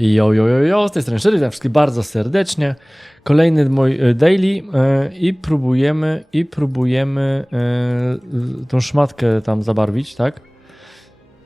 Jo, jo, jo, jo, z tej strony Sherry, witam wszystkich bardzo serdecznie. Kolejny mój e, daily e, i próbujemy, i próbujemy e, tą szmatkę tam zabarwić, tak?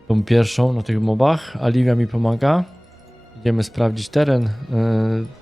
Tą pierwszą na tych mobach. Aliwia mi pomaga. Idziemy sprawdzić teren.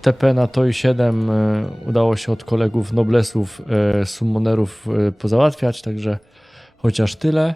TP na TOI 7 e, udało się od kolegów Noblesów, Summonerów pozałatwiać, także chociaż tyle.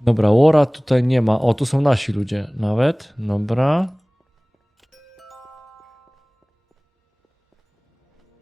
Dobra, Łora tutaj nie ma. O, tu są nasi ludzie nawet. Dobra.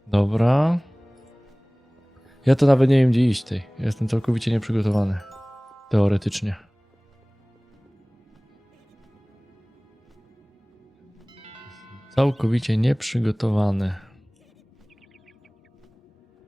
Dobra. Ja to nawet nie wiem gdzie iść tej. Jestem całkowicie nieprzygotowany. Teoretycznie. Całkowicie nieprzygotowany.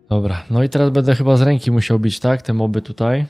Dobra, no i teraz będę chyba z ręki musiał bić, tak? Te moby tutaj.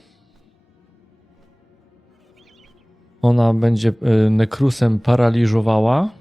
Ona będzie y, nekrusem paraliżowała.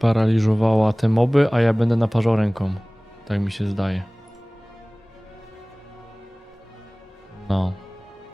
Paraliżowała te moby, a ja będę naparzał ręką. Tak mi się zdaje. No.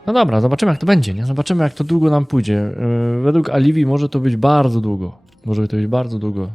No dobra, zobaczymy jak to będzie, nie? Zobaczymy jak to długo nam pójdzie. Yy, według Alivi może to być bardzo długo. Może to być bardzo długo.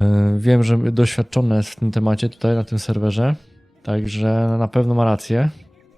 Yy, wiem, że doświadczona jest w tym temacie tutaj na tym serwerze. Także na pewno ma rację.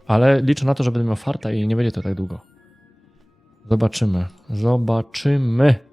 Ale liczę na to, że będę miał farta i nie będzie to tak długo. Zobaczymy. Zobaczymy.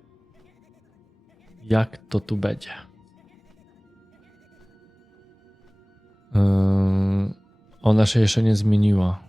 Jak to tu będzie. Yy, ona się jeszcze nie zmieniła.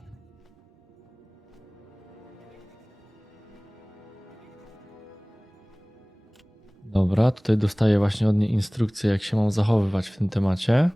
Dobra, tutaj dostaję właśnie od niej instrukcję, jak się mam zachowywać w tym temacie.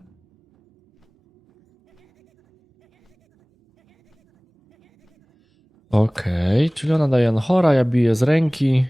Okej, czyli ona daje Anhora, ja biję z ręki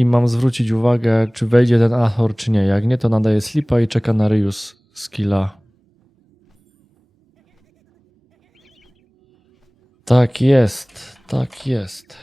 i mam zwrócić uwagę, czy wejdzie ten Anhor, czy nie. Jak nie, to nadaje slipa i czeka na Ryus skilla. Tak jest, tak jest.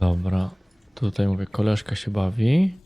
Dobra, tutaj mówię, koleżka się bawi.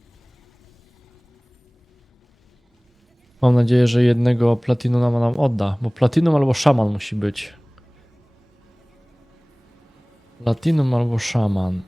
Mam nadzieję, że jednego platinuma nam odda, bo platinum albo szaman musi być. Platinum albo szaman.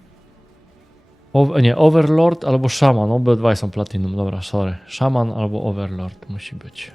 O, nie, Overlord albo szaman, obydwaj są platinum, dobra, sorry. Szaman albo Overlord musi być.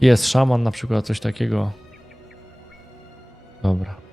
Jest szaman na przykład, coś takiego. Dobra.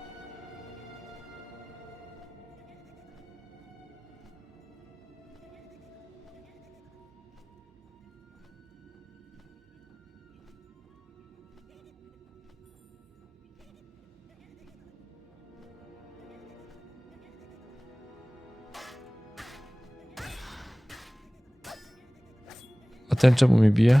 Ten czemu mnie bije?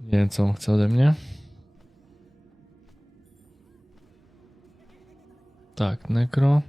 Nie wiem, co on chce ode mnie. Tak, nekro.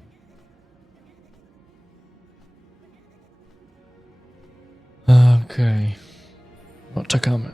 Okej. No, czekamy.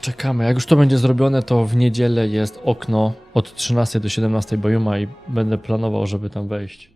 Czekamy. Jak już to będzie zrobione, to w niedzielę jest okno od 13 do 17 Bajuma i będę planował, żeby tam wejść.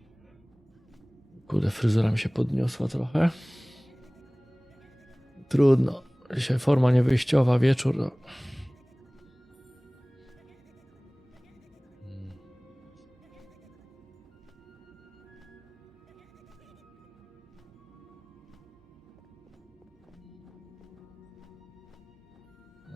Kurde, fryzura mi się podniosła trochę. Trudno. Dzisiaj forma niewyjściowa, wieczór. No.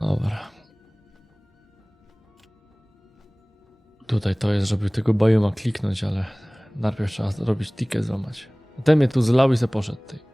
Dobra. Tutaj to jest, żeby tego Bajuma kliknąć, ale najpierw trzeba zrobić ticket złamać. Ten mnie tu zlał i se poszedł. Tej.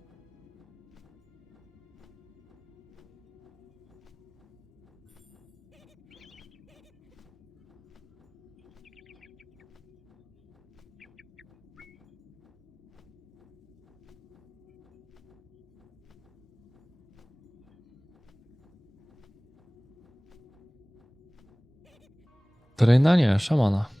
Trejna nie, szamana.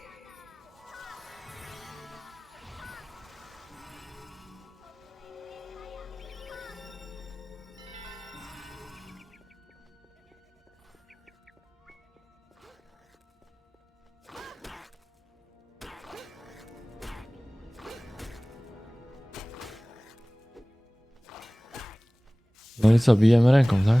No i co, bijemy ręką, tak?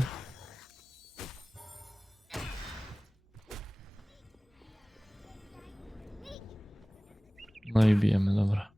No i bijemy, dobra.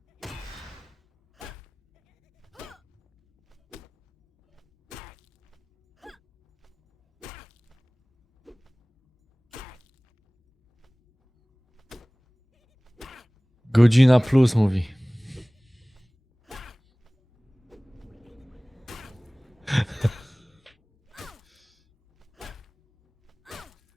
Godzina plus mówi.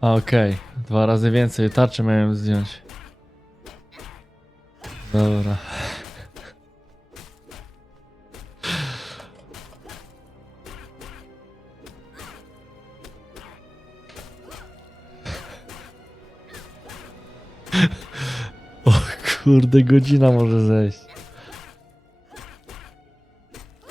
Okej, dwa razy więcej. Tarczę miałem zdjąć. Dobra. O kurde, godzina może zejść.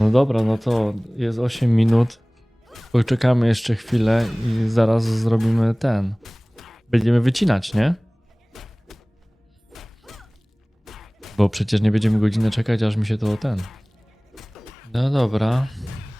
No dobra, no to jest 8 minut. Poczekamy jeszcze chwilę i zaraz zrobimy ten. Będziemy wycinać, nie? Bo przecież nie będziemy godziny czekać, aż mi się to ten. No dobra.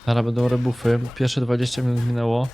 Teraz będą rebuffy. Pierwsze 20 minut minęło.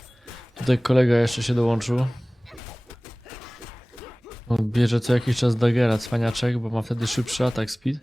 Tutaj kolega jeszcze się dołączył. On bierze co jakiś czas dagera, cwaniaczek, bo ma wtedy szybszy atak speed.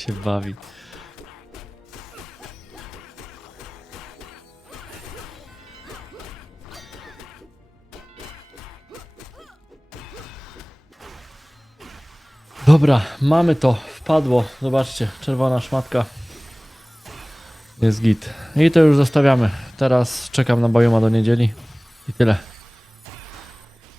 Się bawi. Dobra, mamy to. Wpadło. Zobaczcie, czerwona szmatka. Jest git. I to już zostawiamy. Teraz czekam na Bajoma do niedzieli. I tyle.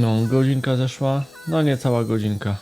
No, godzinka zeszła. No nie cała godzinka.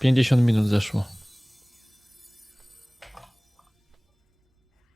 50 minut zeszło.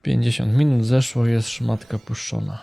50 minut zeszło, jest szmatka puszczona.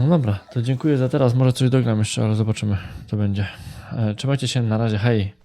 No dobra, to dziękuję za teraz. Może coś dogram jeszcze, ale zobaczymy, co będzie. E, trzymajcie się, na razie, hej.